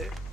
it.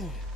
Ugh.